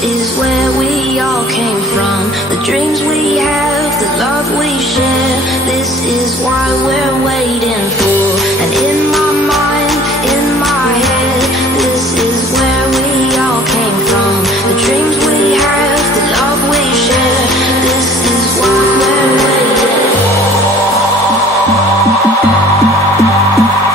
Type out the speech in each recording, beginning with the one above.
This is where we all came from. The dreams we have, the love we share. This is why we're waiting for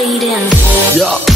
waiting for. Yeah.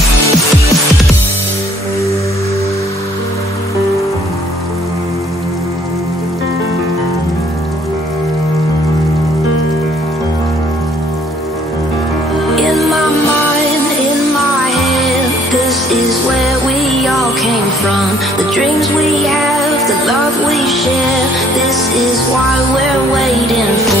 came from. The dreams we have, the love we share. This is why we're waiting for